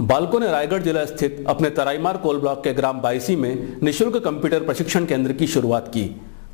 बालकों ने रायगढ़ जिला स्थित अपने तराईमार कोल ब्लॉक के ग्राम बाईसी में निशुल्क कंप्यूटर प्रशिक्षण केंद्र की शुरुआत की।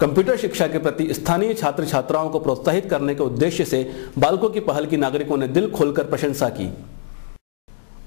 कंप्यूटर शिक्षा के प्रति स्थानीय छात्र छात्राओं को प्रोत्साहित करने के उद्देश्य से बालकों की पहल की नागरिकों ने दिल खोलकर प्रशंसा की।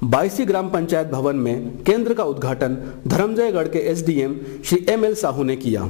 बाईसी ग्राम पंचायत भवन में केंद्र का उद्घाटन धर्मजयगढ़ के SDM Shri M L Sahu ने किया।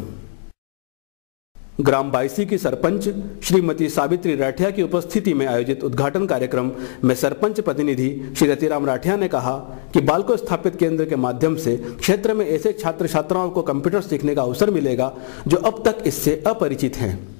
ग्राम बाईसी की सरपंच श्रीमती सावित्री राठिया की उपस्थिति में आयोजित उद्घाटन कार्यक्रम में सरपंच प्रतिनिधि श्री रतिराम राठिया ने कहा कि बालको स्थापित केंद्र के माध्यम से क्षेत्र में ऐसे छात्र छात्राओं को कंप्यूटर सीखने का अवसर मिलेगा जो अब तक इससे अपरिचित हैं।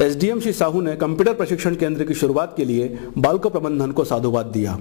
एसडीएम श्री साहू ने कंप्यूटर प्रशिक्षण केंद्र की शुरुआत के लिए बालको प्रबंधन को साधुवाद दिया।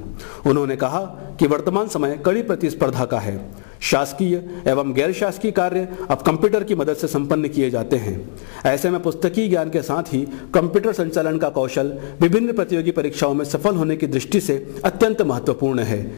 उन्होंने कहा कि वर्तमान समय कड़ी प्रतिस्पर्धा का है। शासकीय एवं गैर शासकीय कार्य अब कंप्यूटर की मदद से संपन्न किए जाते हैं। ऐसे में पुस्तकीय ज्ञान के साथ ही कंप्यूटर संचालन का कौशल विभिन्न प्रतियोगी परीक्षाओं में सफल होने की दृष्टि से अत्यंत महत्वपूर्ण है।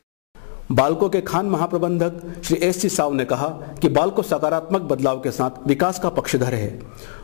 बालकों के खान महाप्रबंधक श्री एस सी साव ने कहा कि बालको सकारात्मक बदलाव के साथ विकास का पक्षधर है।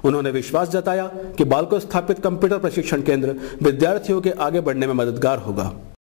उन्होंने विश्वास जताया कि बालको स्थापित कंप्यूटर प्रशिक्षण केंद्र विद्यार्थियों के आगे बढ़ने में मददगार होगा।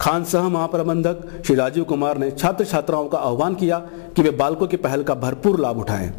खान सह महाप्रबंधक श्री राजीव कुमार ने छात्र छात्राओं का आह्वान किया कि वे बालकों की पहल का भरपूर लाभ उठाएँ।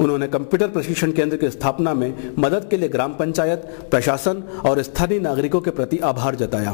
उन्होंने कंप्यूटर प्रशिक्षण केंद्र की स्थापना में मदद के लिए ग्राम पंचायत, प्रशासन और स्थानीय नागरिकों के प्रति आभार जताया।